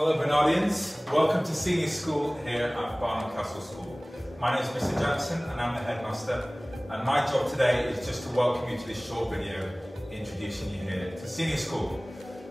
Hello Barnardians, welcome to senior school here at Barnard Castle School. My name is Mr Jackson and I'm the headmaster and my job today is just to welcome you to this short video introducing you here to senior school.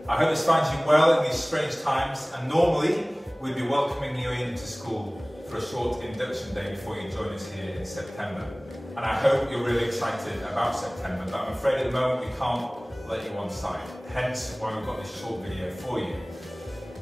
I hope this finds you well in these strange times and normally we'd be welcoming you into school for a short induction day before you join us here in September. And I hope you're really excited about September, but I'm afraid at the moment we can't let you on site, Hence why we've got this short video for you.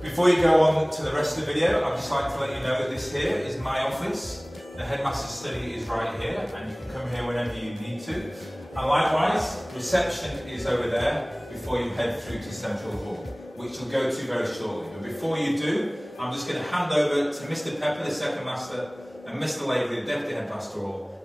Before you go on to the rest of the video, I'd just like to let you know that this here is my office. The headmaster's study is right here, and you can come here whenever you need to. And likewise, reception is over there before you head through to Central Hall, which you'll go to very shortly. But before you do, I'm just going to hand over to Mr Pepper, the second master, and Mr Lavery, the deputy headmaster,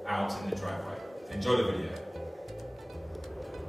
out in the driveway. Enjoy the video.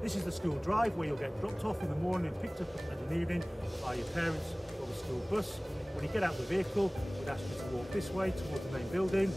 This is the school drive where you'll get dropped off in the morning and picked up at the evening by your parents the school bus. When you get out of the vehicle, we'd ask you to walk this way towards the main building.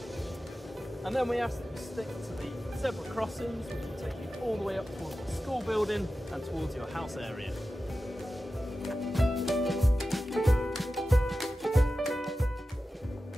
And then we ask that you stick to the zebra crossings, which will take you all the way up towards the school building and towards your house area. Hello,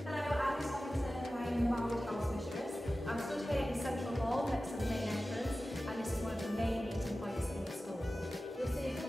I'm Miss Robinson and this house mistress. I'm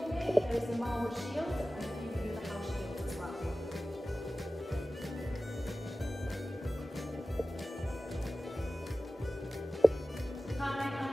Tomlinson, I am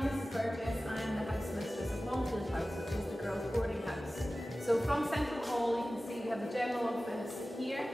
Mrs Burgess. I'm the house mistress of Longfield House, which is the girls' boarding house. So from Central Hall, you can see we have the general office here,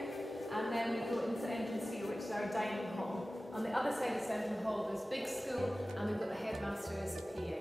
and then we go into entrance here, which is our dining hall. On the other side of Central Hall, there's big school, and we've got the headmaster's PA.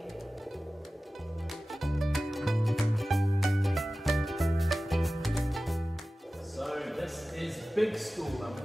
So this is big school and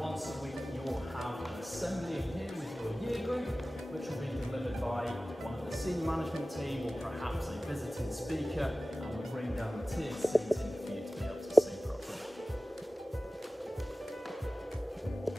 which will be delivered by one of the senior management team or perhaps a visiting speaker and will bring down the tiered seating for you to be able to see properly.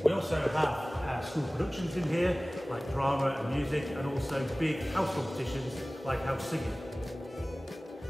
We also have uh, school productions in here, like drama and music, and also big house competitions like house singing.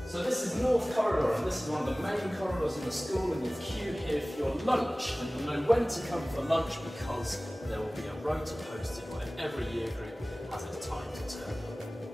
So this is North Corridor and this is one of the main corridors in the school and you've queued here for your lunch and you'll know when to come for lunch because there will be a rota posted where every year group has its time to turn.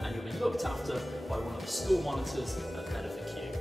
And you'll be looked after by one of the school monitors at the head of the queue.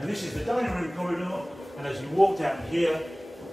And this is the dining room corridor, and as you walk down here,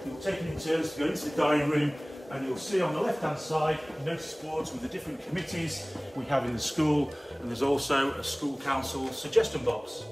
you're taken in turns to go into the dining room, and you'll see on the left-hand side notice boards with the different committees we have in the school, and there's also a school council suggestion box.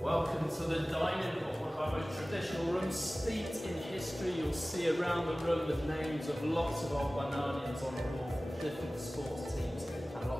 Welcome to the dining hall, our most traditional rooms, steeped in history. You'll see around the room the names of lots of old Barnardians on the wall from different sports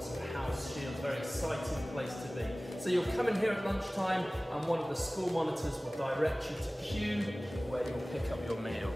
teams and lots of house shields. Very exciting place to be. So you'll come in here at lunchtime and one of the school monitors will direct you to queue where you'll pick up your meal.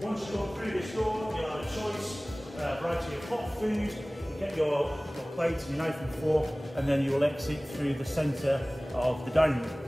Once you've gone through this door, you'll have a choice, uh, variety of hot food, you get your, your plate and your knife and fork, and then you will exit through the centre of the dining room.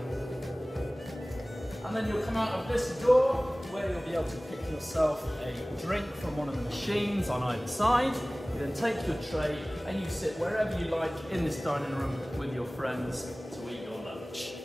And then you'll come out of this door where you'll be able to pick yourself a drink from one of the machines on either side. You then take your tray and you sit wherever you like in this dining room with your friends to eat your lunch.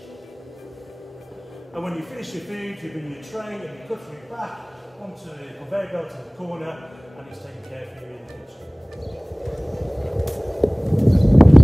And when you finish your food, you bring your tray and you cutter it back onto the conveyor belt in the corner and it's taken care of for you in the kitchen.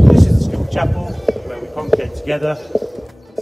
This is the school chapel where we congregate together.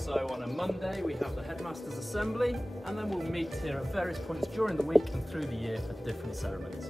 So on a Monday we have the headmasters assembly and then we'll meet here at various points during the week and through the year for different ceremonies.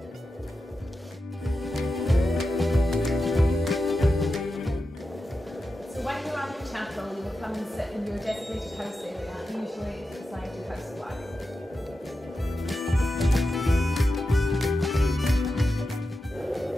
So when you're at the chapel, you will come and sit in your designated house area, usually beside your house flag.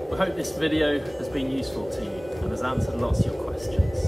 We hope this video has been useful to you and has answered lots of your questions.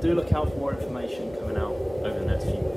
Do look out for more information coming out over the next few months.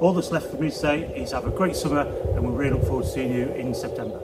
All that's left for me to say is have a great summer and we really look forward to seeing you in September.